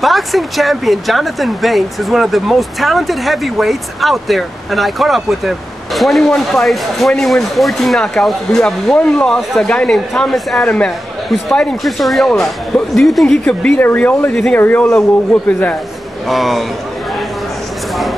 Boxing champion Johnathon Banks is one of the most talented heavyweights out there, and I caught up with him. 21 fights, 20 wins, 14 knockouts. We have one loss to a guy named Thomas Adamek, who's fighting Chris Arreola. But do you think he could beat Arreola? Do you think Arreola will whoop his ass? Um,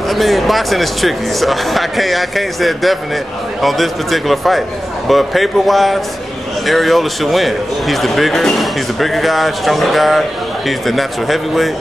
I mean, boxing is tricky, so I can't I can't say definite on this particular fight. But paper-wise, Arreola should win. He's the bigger, he's the bigger guy, stronger guy. He's the natural heavyweight,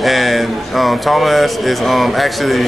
and um, Thomas is um, actually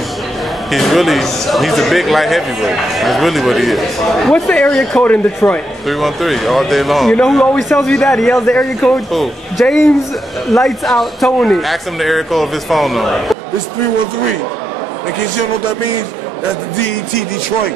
he's really he's a big light heavyweight. That's really what he is. What's the area code in Detroit? 313 all day long. You know who always tells me that? He yells the area code? Who? James Lights Out Toney. Ask him the area code of his phone number. It's 313. In case you don't know what that means, that's the DET Detroit.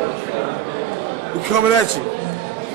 We're coming at you.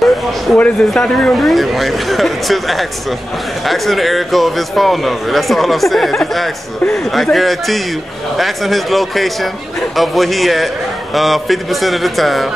What is this? Not 313? It went- Just ask him. Ask him the area code of his phone number. That's all I'm saying. Just ask him. I guarantee you, ask him his location of where he at uh, 50% of the time.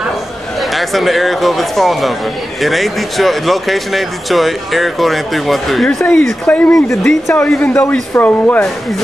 Ask him the area code of his phone number. It ain't Detroit. Location ain't Detroit. Area code ain't 313. You're saying he's claiming the detail even though he's from what? He's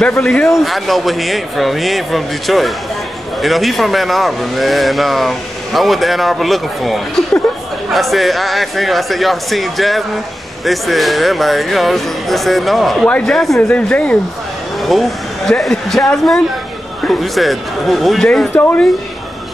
Beverly Hills? I know where he ain't from. He ain't from Detroit. You know, he from Ann Arbor, man. And, um, I went to Ann Arbor looking for him. I said, I asked him, I said, y'all seen Jasmine? They said, they're like, you know, they said no. Why Jasmine? His name's James. Who? Ja- Jasmine? Who? You said, who? who you James said? Toney?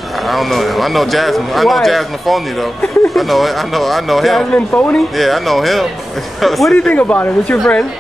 I don't know him. I know Jasmine. I Why? know Jasmine Phony though. I know, I know, I know him. Jasmine Phony? Yeah, I know him. What do you think about him? What's your friend?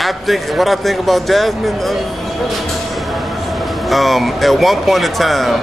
I think what I think about Jasmine. Um, um, at one point in time,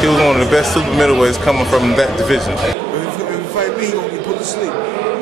he was one of the best super middleweights coming from that division. If he, if he fight me, he gonna be put to sleep. You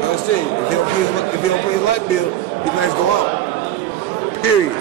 understand? If he don't pay his, if he don't pay his light bill, he can just go out. Period.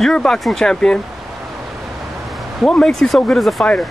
You're a boxing champion. What makes you so good as a fighter?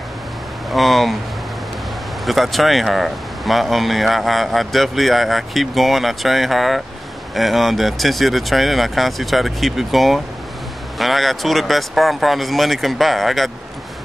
Um, because I train hard. My, I mean, I, I, I definitely, I, I keep going. I train hard, and um, the intensity of the training, I constantly try to keep it going. And I got two of the best sparring partners money can buy. I got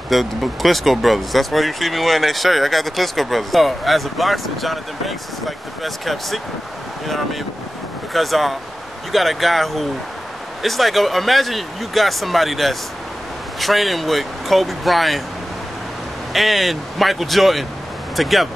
the, the Klitschko brothers. That's why you see me wearing that shirt. I got the Klitschko brothers. So, as a boxer, Johnathon Banks is like the best kept secret. You know what I mean? Because uh, you got a guy who, it's like, uh, imagine you got somebody that's training with Kobe Bryant and Michael Jordan together,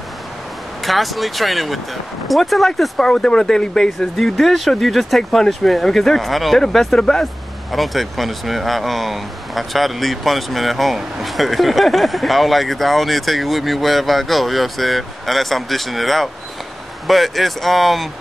constantly training with them. What's it like to spar with them on a daily basis? Do you dish or do you just take punishment? Because they're I don't- they're the best of the best. I don't take punishment. I um I try to leave punishment at home. I don't like it. I don't need to take it with me wherever I go. You know what I'm saying? Unless I'm dishing it out. But it's um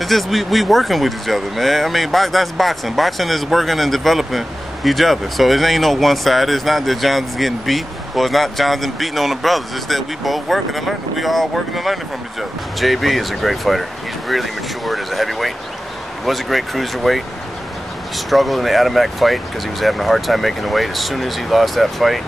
it's just we we working with each other, man. I mean, bo- that's boxing. Boxing is working and developing each other. So it ain't no one side. It's not that Johnson's getting beat or it's not Johnson beating on the brothers. It's that we both working and learning. We all working and learning from each other. JB is a great fighter. He's really matured as a heavyweight. He was a great cruiserweight. He struggled in the Adamek fight because he was having a hard time making the weight. As soon as he lost that fight,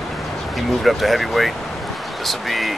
he moved up to heavyweight. This will be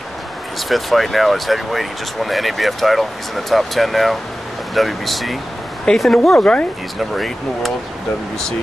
his fifth fight now as heavyweight. He just won the NABF title. He's in the top 10 now of the WBC. Eighth in the world, right? He's number eight in the world, WBC.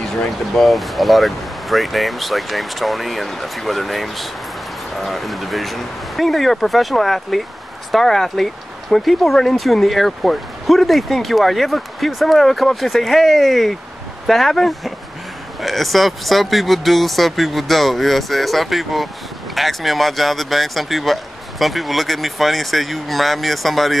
He's ranked above a lot of great names like James Toney and a few other names uh, in the division. Being that you're a professional athlete, star athlete, when people run into you in the airport, who do they think you are? You have a people, someone that would come up to you and say, "Hey," that happen? Some some people do, some people don't. You know what I'm saying? Some people ask me about Johnathon Banks. Some people some people look at me funny and say you remind me of somebody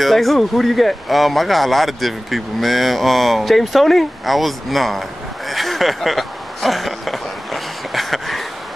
else. like who? Who do you get? Um, I got a lot of different people, man. Um, James Toney? I was nah.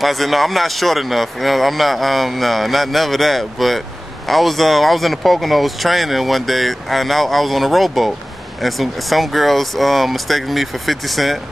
I said no, I'm not short enough. You know, I'm not. Um, no, not never that. But I was. Um, I was in the Poconos training one day, and I, I was on a rowboat, and some some girls um, mistaken me for 50 Cent.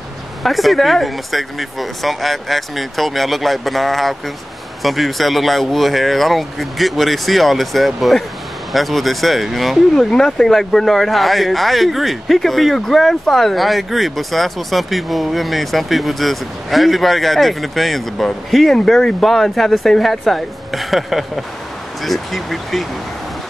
I can Some see people that. mistaken me for some asked me and told me I look like Bernard Hopkins. Some people say I look like Wood Harris. I don't get where they see all this at, but that's what they say, you know. You look nothing like Bernard Hopkins. I He- agree, He, could be your grandfather. I agree, but so that's what some people. I mean, some people just everybody got hey. different opinions about it. he and Barry Bonds have the same hat size. Just keep repeating.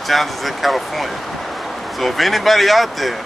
Johnathon's in California. So if anybody out there,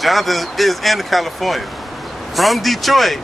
Johnathon is in California, from Detroit,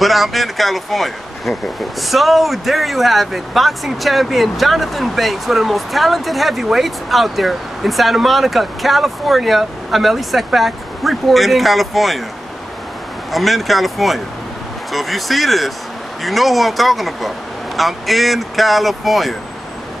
but I'm in California. So there you have it. Boxing champion Johnathon Banks, one of the most talented heavyweights out there in Santa Monica, California. I'm Elie Seckbach reporting. In California. I'm in California. So if you see this, you know who I'm talking about. I'm in California.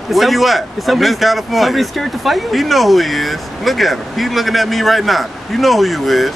Is Where some- you at? Is I'm in California. Somebody scared to fight you? He know who he is. Look at him. He's looking at me right now. You know who you is.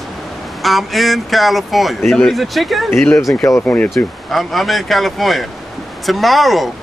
I'm in California. He Somebody's li- a chicken? He lives in California too. I'm, I'm in California. Tomorrow,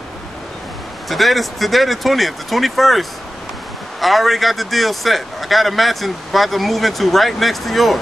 today the, today the 20th, the 21st, I already got the deal set. I got a match and about to move into right next to yours.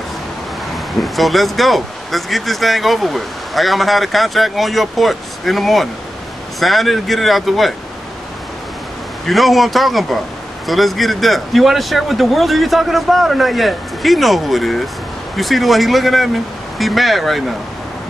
So let's go. Let's get this thing over with. I, I'm gonna have the contract on your porch in the morning. Sign it and get it out the way. You know who I'm talking about. So let's get it done. Do you want to share with the world who you're talking about or not yet? He know who it is. You see the way he looking at me? He mad right now.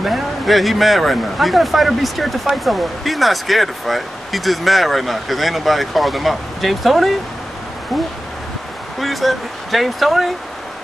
Mad? Yeah, he mad right now. how He- can a fighter be scared to fight someone? He's not scared to fight. He just mad right now because ain't nobody called him out. James Toney? Who? Who you say? James Toney?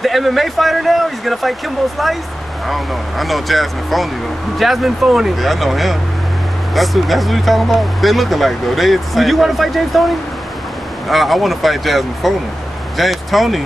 The MMA fighter now? He's gonna fight Kimbo Slice? I don't know. I know Jasmine Phony though. Jasmine Phony. Yeah, I know him. That's who. That's who you talking about. They look alike though. They the same. Would you want to fight James Toney? Uh, I want to fight Jasmine Phony. James Toney.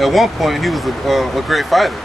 At one point, he was a, uh, a great fighter.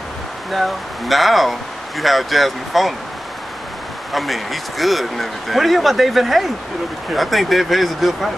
No. Now you have Jasmine Phony. I mean, he's good and everything. What do you think about David Haye? I think David Hayes is a good fighter.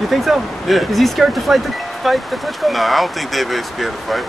You think so? Yeah. Is he scared to fight the fight the Klitschko? No, I don't think Dave Hayes is scared to fight.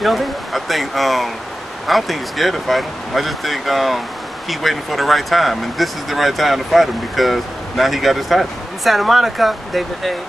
You don't think? I think um I don't think he's scared to fight him. I just think um he waiting for the right time, and this is the right time to fight him because now he got his title. In Santa Monica, David Haye.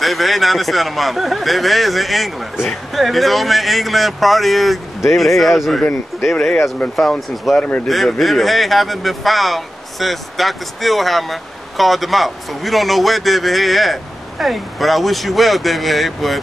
David Haye not in Santa Monica. David Haye is in England. David He's Hay- over in England partying. David he Hay hasn't been David Haye hasn't been found since Vladimir did David, the video. David Haye haven't been found since Dr. Steelhammer called him out. So we don't know where David Haye at. Hey, But I wish you well, David Haye. But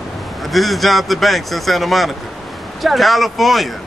this is Johnathon Banks in Santa Monica, Johnathon. California.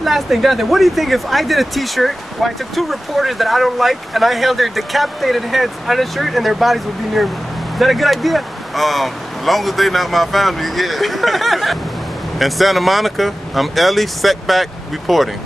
Last thing, Johnathon. What do you think if I did a T-shirt where I took two reporters that I don't like and I held their decapitated heads on a shirt and their bodies would be near me? Is that a good idea? Um, as long as they not my family, yeah. In Santa Monica, I'm Elie Seckbach reporting.